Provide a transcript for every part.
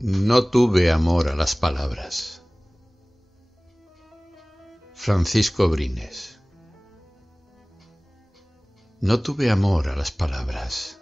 No tuve amor a las palabras. Francisco Brines No tuve amor a las palabras.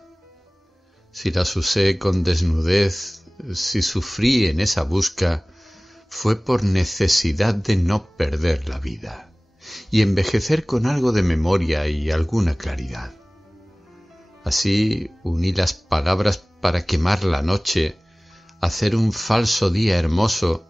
Si las usé con desnudez, si sufrí en esa busca, fue por necesidad de no perder la vida y envejecer con algo de memoria y alguna claridad. Así uní las palabras para quemar la noche hacer un falso día hermoso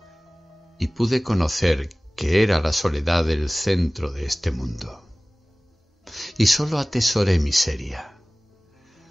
y pude conocer que era la soledad el centro de este mundo. Y sólo atesoré miseria.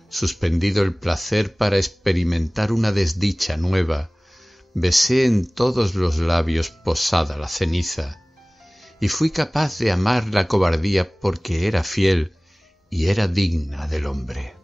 Suspendido el placer para experimentar una desdicha nueva, besé en todos los labios posada la ceniza, y fui capaz de amar la cobardía porque era fiel y era digna del hombre.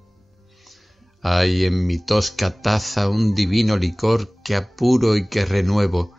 Hay en mi tosca taza un divino licor que apuro y que renuevo,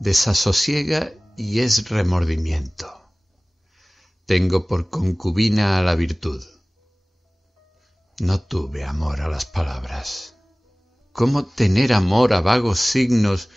desasosiega y es remordimiento. Tengo por concubina a la virtud. No tuve amor a las palabras. ¿Cómo tener amor a vagos signos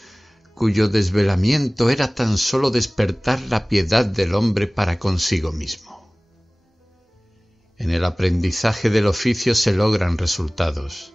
cuyo desvelamiento era tan sólo despertar la piedad del hombre para consigo mismo? En el aprendizaje del oficio se logran resultados.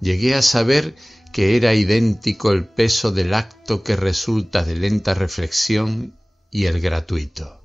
Llegué a saber que era idéntico el peso del acto que resulta de lenta reflexión y el gratuito.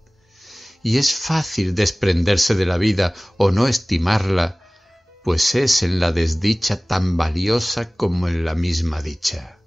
Y es fácil desprenderse de la vida o no estimarla, pues es en la desdicha tan valiosa como en la misma dicha.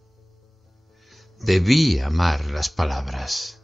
Debí amar las palabras.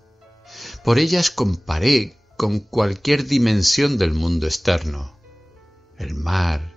Por ellas comparé con cualquier dimensión del mundo externo, el mar,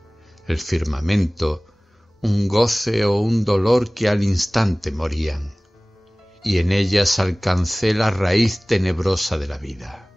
el firmamento, un goce o un dolor que al instante morían, y en ellas alcancé la raíz tenebrosa de la vida.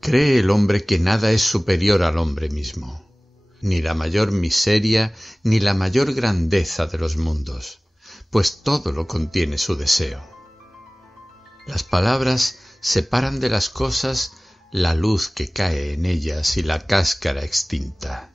Cree el hombre que nada es superior al hombre mismo, ni la mayor miseria ni la mayor grandeza de los mundos, pues todo lo contiene su deseo. Las palabras separan de las cosas la luz que cae en ellas y la cáscara extinta,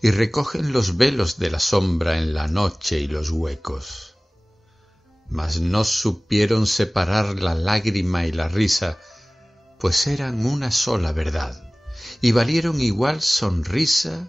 y recogen los velos de la sombra en la noche y los huecos. Mas no supieron separar la lágrima y la risa, pues eran una sola verdad, y valieron igual sonrisa,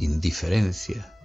indiferencia.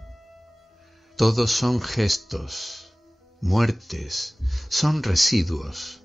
Todos son gestos, muertes, son residuos,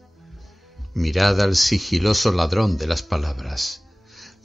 Mirad al sigiloso ladrón de las palabras.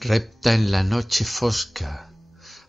Repta en la noche fosca,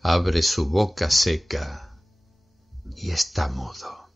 abre su boca seca y está mudo.